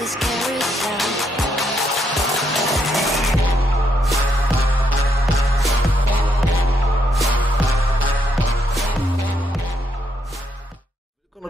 Willkommen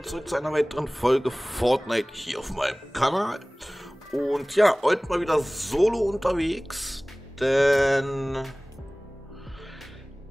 zurück zu einer weiteren Folge Fortnite hier auf meinem Kanal. Und ja, heute mal wieder solo unterwegs, denn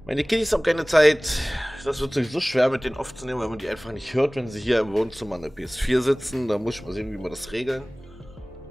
meine Kiddies haben keine Zeit. Das wird sowieso schwer mit denen aufzunehmen, weil man die einfach nicht hört, wenn sie hier im Wohnzimmer an der PS4 sitzen. Da muss ich mal sehen, wie wir das regeln.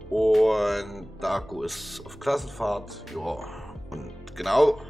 Und Darko ist auf Klassenfahrt. Ja, und genau.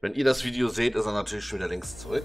Wenn ihr das Video seht, ist er natürlich schon wieder längst zurück.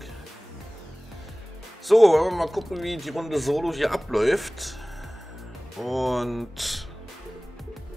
So, wollen wir mal gucken, wie die Runde Solo hier abläuft. Und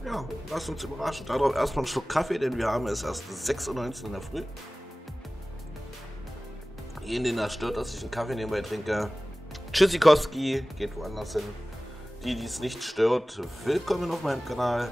ja, lasst uns überraschen. Darauf erstmal einen Schluck Kaffee, denn wir haben es erst 6.19 Uhr in der Früh. Jeden, den das stört, dass ich einen Kaffee nebenbei trinke. Tschüssikowski, geht woanders hin. Die, die es nicht stört, willkommen auf meinem Kanal.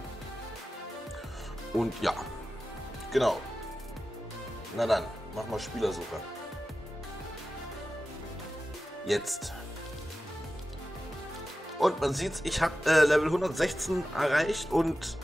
Und ja, genau. Na dann, mach mal Spielersuche. Jetzt. Und man sieht, ich habe äh, Level 116 erreicht und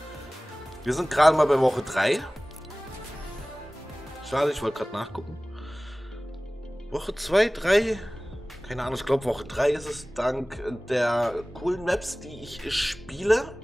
wir sind gerade mal bei Woche 3. Schade, ich wollte gerade nachgucken. Woche 2, 3, keine Ahnung, ich glaube Woche 3 ist es, dank der coolen Maps, die ich spiele.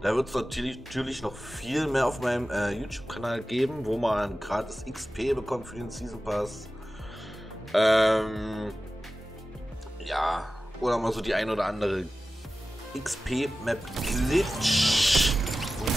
Da wird es natürlich, noch viel mehr auf meinem äh, YouTube-Kanal geben, wo man gratis XP bekommt für den Season Pass. Ähm, ja, oder mal so die ein oder andere XP-Map Glitch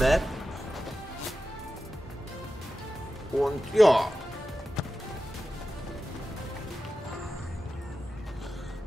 Map. Und ja.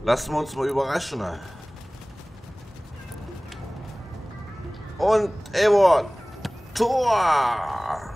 Lassen wir uns mal überraschen. Und Evo, Tor!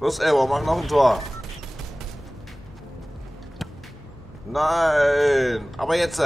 Los, Evo, mach noch ein Tor. Nein! Aber jetzt!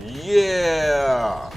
Yeah!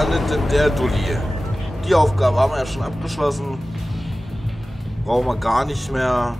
Landet denn der Dulli? Die Aufgabe haben wir ja schon abgeschlossen. Brauchen wir gar nicht mehr.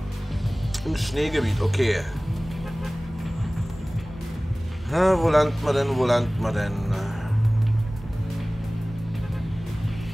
Im Schneegebiet, okay. Ja, wo landet man denn? Wo landet man denn?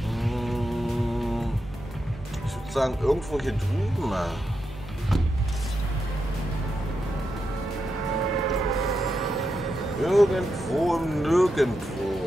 Hm, Ich würde sagen, irgendwo hier drüben. Irgendwo im Nirgendwo.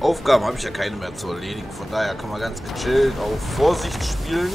Aufgaben habe ich ja keine mehr zu erledigen, von daher kann man ganz gechillt auf Vorsicht spielen.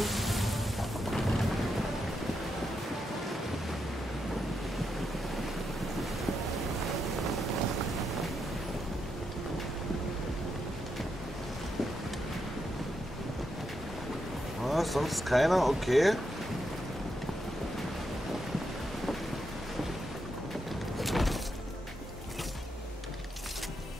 Sonst keiner, okay.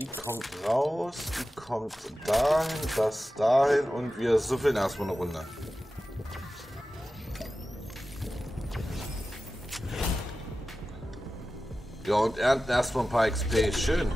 Die kommt raus, die kommt dahin, das dahin und wir süffeln erstmal eine Runde. Ja, und ernten erstmal ein paar XP. Schön.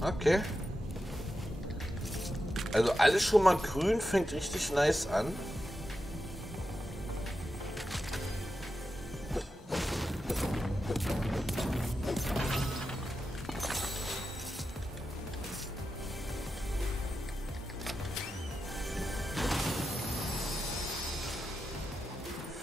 Okay. Also alles schon mal grün, fängt richtig nice an.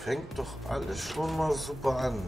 Fängt doch alles schon mal super an.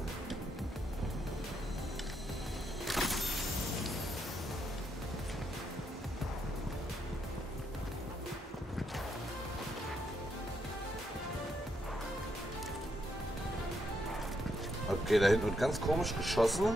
Okay, da hinten wird ganz komisch geschossen.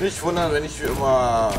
Nicht wundern, wenn ich wie immer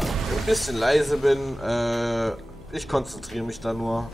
bisschen leise bin. Äh, ich konzentriere mich da nur.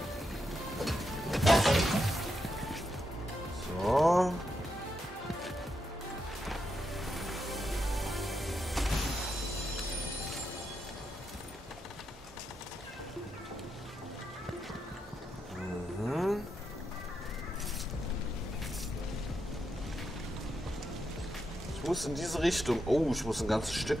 Muss in diese Richtung. Oh, ich muss ein ganzes Stück.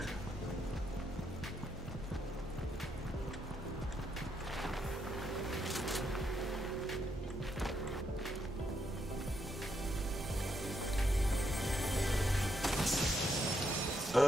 Äh,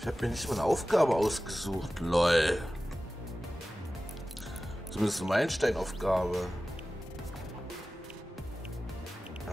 ich habe mir nicht mal eine Aufgabe ausgesucht, lol. Zumindest eine Meilensteinaufgabe.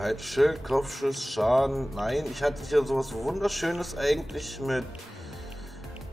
Halt Schild, Kopfschuss, Schaden. Nein, ich hatte hier sowas Wunderschönes eigentlich mit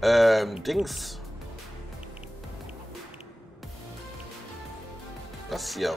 ähm, Dings. Das hier.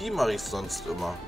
Die mache ich sonst immer.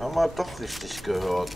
Haben wir doch richtig gehört.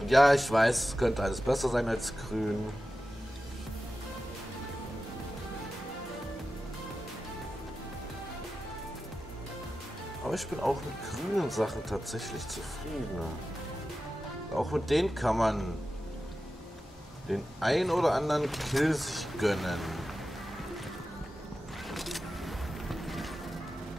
Und ja, ich weiß, es könnte alles besser sein als grün. Aber ich bin auch mit grünen Sachen tatsächlich zufrieden. Auch mit denen kann man den ein oder anderen Kill sich gönnen.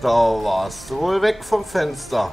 Da warst du wohl weg vom Fenster.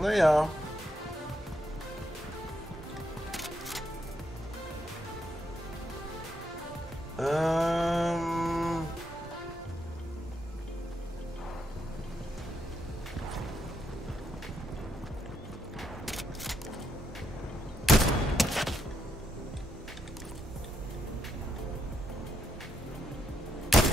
Naja. Ähm...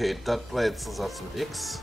Okay, das war jetzt ein Satz mit X.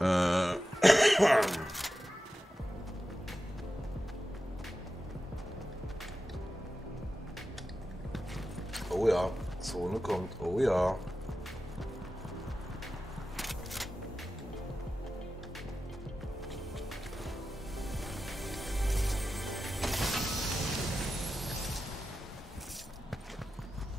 Äh.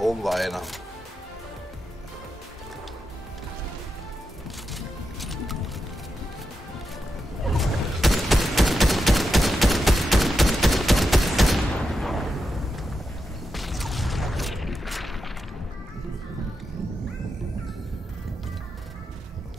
Oben war einer.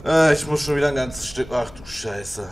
Äh, ich muss schon wieder ein ganzes Stück. Ach du Scheiße.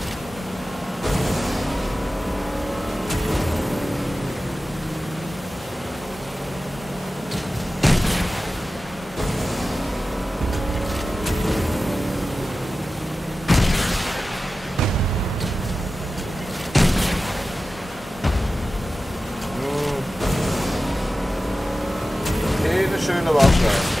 Keine schöne Waffe.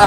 Da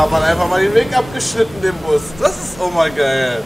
hat man einfach mal den Weg abgeschnitten, dem Bus. Das ist auch mal geil.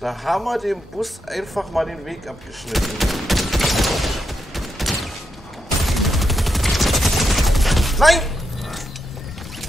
Da haben wir dem Bus einfach mal den Weg abgeschnitten. Nein!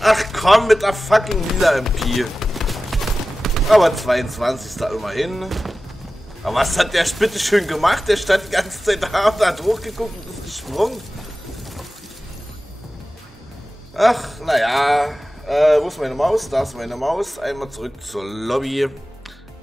Ach komm, mit der fucking lila MP. Aber 22. da immerhin. Aber was hat der bitte schön gemacht? Der stand die ganze Zeit da und hat hochgeguckt und ist gesprungen. Ach, naja. Äh, wo ist meine Maus? Da ist meine Maus. Einmal zurück zur Lobby.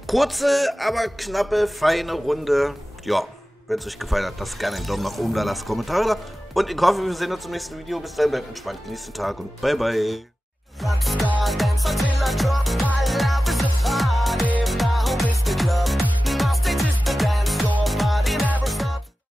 Kurze, aber knappe, feine Runde. Ja, wenn es euch gefallen hat, lasst gerne einen Daumen nach oben da, lasst Kommentare da. Und ich hoffe, wir sehen uns im nächsten Video. Bis dahin, bleibt entspannt, den Tag und bye bye.